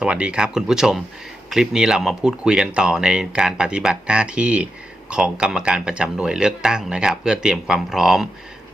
สวัสดีครับคุณผู้ชม คลิปนี้เรามาพูดคุยกันต่อในการปฏิบัติหน้าที่ของกรรมการประจำหน่วยเลือกตั้งนะครับ เพื่อเตรียมความพร้อม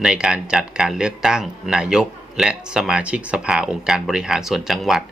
ในการจัดการเลือกตั้ง นายก และสมาชิกสภาองค์การบริหารส่วนจังหวัด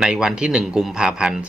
ในวันที่ 1 กุมภาพันธ์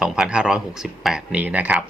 2568 นี้นะครับ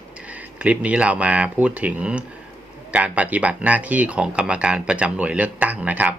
คลิปนี้เรามาพูดถึงการปฏิบัติหน้าที่ของกรรมการประจำหน่วยเลือกตั้งนะครับ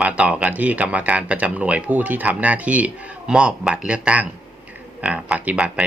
มาต่อกันที่กรรมการประจำหน่วยผู้ที่ทำหน้าที่มอบบัตรเลือกตั้ง ปฏิบัติไป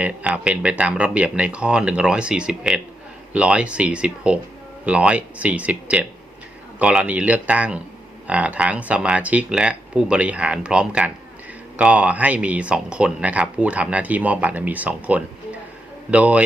เป็นไปตามระเบียบในข้อ 141 146 147 กรณีเลือกตั้งทั้งสมาชิกและผู้บริหารพร้อมกัน ก็ให้มี 2 คนนะครับ ผู้ทำหน้าที่มอบบัตรมี 2 คน โดย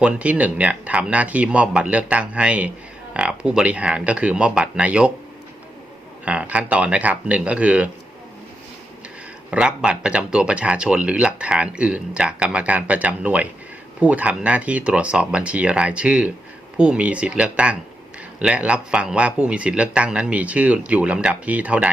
คนที่1เนี่ยทำหน้าที่มอบบัตรเลือกตั้งให้ผู้บริหารก็คือมอบบัตรนายกขั้นตอนนะครับหนึ่งก็คือ รับบัตรประจำตัวประชาชนหรือหลักฐานอื่น จากกรรมการประจำหน่วย ผู้ทำหน้าที่ตรวจสอบบัญชีรายชื่อ ผู้มีสิทธิเลือกตั้ง และรับฟังว่าผู้มีสิทธิเลือกตั้งนั้นมีชื่ออยู่ลำดับที่เท่าใด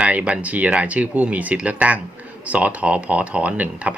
ในบัญชีรายชื่อผู้มีสิทธิเลือกตั้งสทพท1ทับ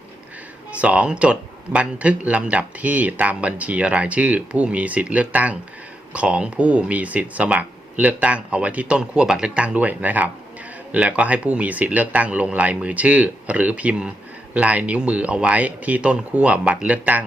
5 2. จดบันทึกลำดับที่ตามบัญชีรายชื่อ ผู้มีสิทธิเลือกตั้ง ของผู้มีสิทธิสมัครเลือกตั้งเอาไว้ที่ต้นขั้วบัตรเลือกตั้งด้วยนะครับ แล้วก็ให้ผู้มีสิทธิ์เลือกตั้งลงลายมือชื่อ หรือพิมพ์ลายนิ้วมือเอาไว้ที่ต้นขั้วบัตรเลือกตั้ง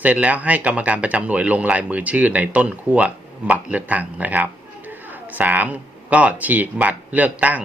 เสร็จแล้วให้กรรมการประจำหน่วยลงลายมือชื่อในต้นขั้วบัตรเลือกตั้งนะครับ 3. ก็ฉีกบัตรเลือกตั้ง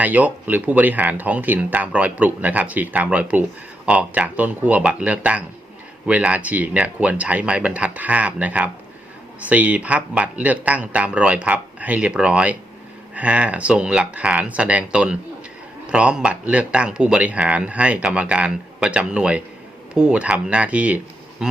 นายกหรือผู้บริหารท้องถิ่นตามรอยปรุนะครับ ฉีกตามรอยปรุออกจากต้นขั้วบัตรเลือกตั้ง เวลาฉีกเนี่ยควรใช้ไม้บรรทัดทาบนะครับ 4. พับบัตรเลือกตั้งตามรอยพับให้เรียบร้อย 5. ส่งหลักฐานแสดงตน พร้อมบัตรเลือกตั้งผู้บริหารให้กรรมการประจำหน่วย ผู้ทำหน้าที่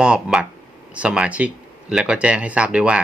มอบบัตรสมาชิก และก็แจ้งให้ทราบด้วยว่า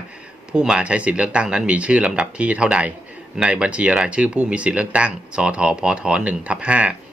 ผู้มาใช้สิทธิเลือกตั้งนั้นมีชื่อลำดับที่เท่าใด ในบัญชีรายชื่อผู้มีสิทธิเลือกตั้งสทพท1ทับ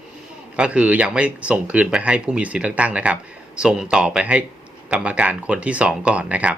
5ก็คือยังไม่ส่งคืนไปให้ผู้มีสิทธิเลือกตั้งนะครับ ส่งต่อไปให้กรรมการคนที่ 2 ก่อนนะครับ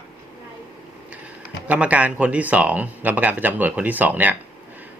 กรรมการคนที่ 2 กรรมการประจำหน่วยคนที่2เนี่ย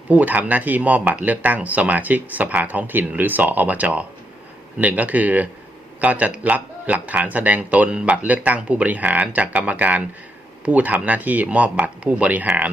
ผู้ทำหน้าที่มอบบัตรเลือกตั้งสมาชิกสภาท้องถิ่น หรือสออบจหนึ่งก็คือ ก็จะรับหลักฐานแสดงตนบัตรเลือกตั้งผู้บริหารจากกรรมการผู้ทำหน้าที่มอบบัตรผู้บริหาร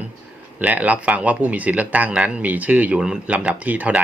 และรับฟังว่าผู้มีสิทธิเลือกตั้งนั้น มีชื่ออยู่ลำดับที่เท่าใด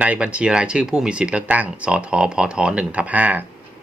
ในบัญชีรายชื่อผู้มีสิทธิเลือกตั้ง สทพท1ทับ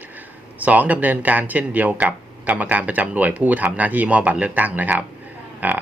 5 2ดำเนินการเช่นเดียวกับกรรมการประจำหน่วยผู้ทำหน้าที่มอบบัตรเลือกตั้งนะครับ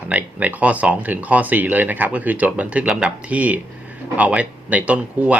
ในในข้อ 2 ถึงข้อ 4 เลยนะครับ ก็คือจดบันทึกลำดับที่เอาไว้ในต้นขั้ว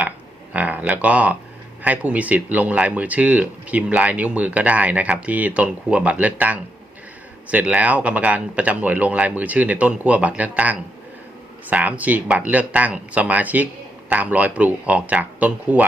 อ่าแล้วก็ให้ผู้มีสิทธิ์ลงลายมือชื่อ พิมพ์ลายนิ้วมือก็ได้นะครับ ที่ต้นขั้วบัตรเลือกตั้ง เสร็จแล้วกรรมการประจำหน่วยลงลายมือชื่อในต้นขั้วบัตรเลือกตั้ง 3. ฉีกบัตรเลือกตั้ง สมาชิกตามรอยปลูออกจากต้นขั้ว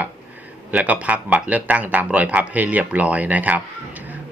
แล้วก็พับบัตรเลือกตั้งตามรอยพับให้เรียบร้อยนะครับ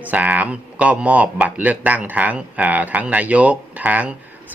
3. ก็มอบบัตรเลือกตั้งทั้งทั้งนายก ทั้ง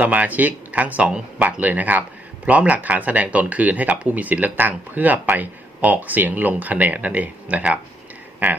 สมาชิกทั้ง 2 บัตรเลยนะครับ พร้อมหลักฐานแสดงตนคืนให้กับผู้มีสิทธิเลือกตั้ง เพื่อไปออกเสียงลงคะแนนนั่นเองนะครับ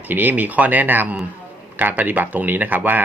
ทีนี้มีข้อแนะนำการปฏิบัติตรงนี้นะครับว่า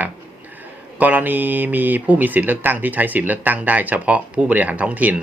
กรณีมีผู้มีสิทธิเลือกตั้งที่ใช้สิทธิเลือกตั้งได้เฉพาะผู้บริหารท้องถิ่น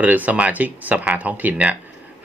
หรือสมาชิกสภาท้องถิ่นเนี่ย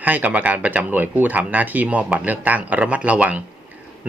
ให้กรรมการประจำหน่วยผู้ทำหน้าที่มอบบัตรเลือกตั้งระมัดระวัง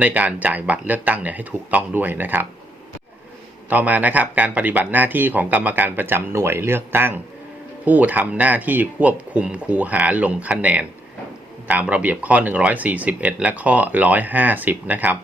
ในการจ่ายบัตรเลือกตั้งเนี่ยให้ถูกต้องด้วยนะครับ ต่อมานะครับการปฏิบัติหน้าที่ของกรรมการประจำหน่วยเลือกตั้ง ผู้ทำหน้าที่ควบคุมคูหาลงคะแนน ตามระเบียบข้อ 141 และข้อ 150 นะครับ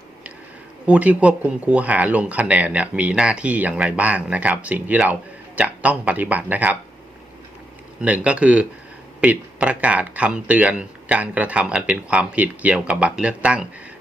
ผู้ที่ควบคุมคูหาลงคะแนนเนี่ยมีหน้าที่อย่างไรบ้างนะครับ สิ่งที่เราจะต้องปฏิบัตินะครับหนึ่งก็คือปิดประกาศคำเตือนการกระทำอันเป็นความผิดเกี่ยวกับบัตรเลือกตั้ง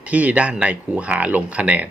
ที่ด้านในคูหาลงคะแนน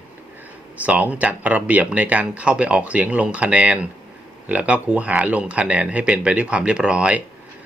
2. จัดระเบียบในการเข้าไปออกเสียงลงคะแนน แล้วก็คูหาลงคะแนนให้เป็นไปด้วยความเรียบร้อย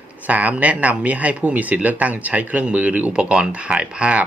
3. แนะนำมิให้ผู้มีสิทธิเลือกตั้งใช้เครื่องมือหรืออุปกรณ์ถ่ายภาพ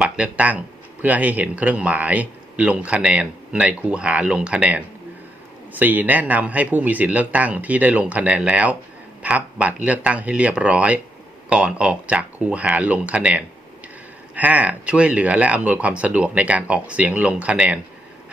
บัตรเลือกตั้งเพื่อให้เห็นเครื่องหมายลงคะแนนในคูหาลงคะแนน 4. แนะนำให้ผู้มีสิทธิเลือกตั้งที่ได้ลงคะแนนแล้ว พับบัตรเลือกตั้งให้เรียบร้อย ก่อนออกจากคูหาลงคะแนน 5. ช่วยเหลือและอำนวยความสะดวกในการออกเสียงลงคะแนน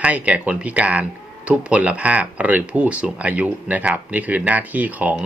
ให้แก่คนพิการทุพพลภาพหรือผู้สูงอายุนะครับ นี่คือหน้าที่ของ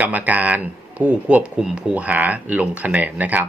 กรรมการผู้ควบคุมคูหาลงคะแนนนะครับ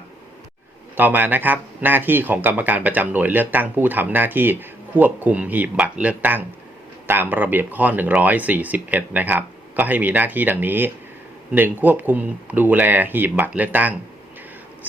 ต่อมานะครับหน้าที่ของกรรมการประจำหน่วยเลือกตั้งผู้ทำหน้าที่ควบคุมหีบบัตรเลือกตั้ง ตามระเบียบข้อ 141 นะครับ ก็ให้มีหน้าที่ดังนี้ 1. ควบคุมดูแลหีบบัตรเลือกตั้ง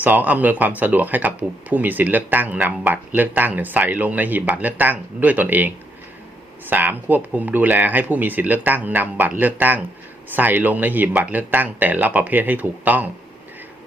2. อำนวยความสะดวกให้กับผู้ผู้มีสิทธิเลือกตั้งนำบัตรเลือกตั้งเนี่ยใส่ลงในหีบบัตรเลือกตั้งด้วยตนเอง 3. ควบคุมดูแลให้ผู้มีสิทธิเลือกตั้งนำบัตรเลือกตั้ง ใส่ลงในหีบบัตรเลือกตั้ง แต่ละประเภทให้ถูกต้อง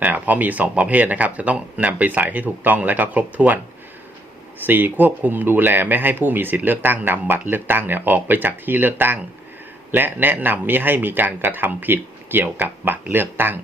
อ่าเพราะมี 2 ประเภทนะครับ จะต้องนำไปใส่ให้ถูกต้องและก็ครบถ้วน 4. ควบคุมดูแลไม่ให้ผู้มีสิทธิเลือกตั้งนำบัตรเลือกตั้งเนี่ยออกไปจากที่เลือกตั้ง และแนะนำไม่ให้มีการกระทำผิดเกี่ยวกับบัตรเลือกตั้ง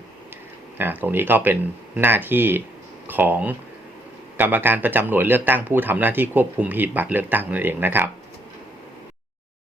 อ่าตรงนี้ก็เป็นหน้าที่ของกรรมการประจำหน่วยเลือกตั้งผู้ทำหน้าที่ควบคุมหีบบัตรเลือกตั้งนั่นเองนะครับ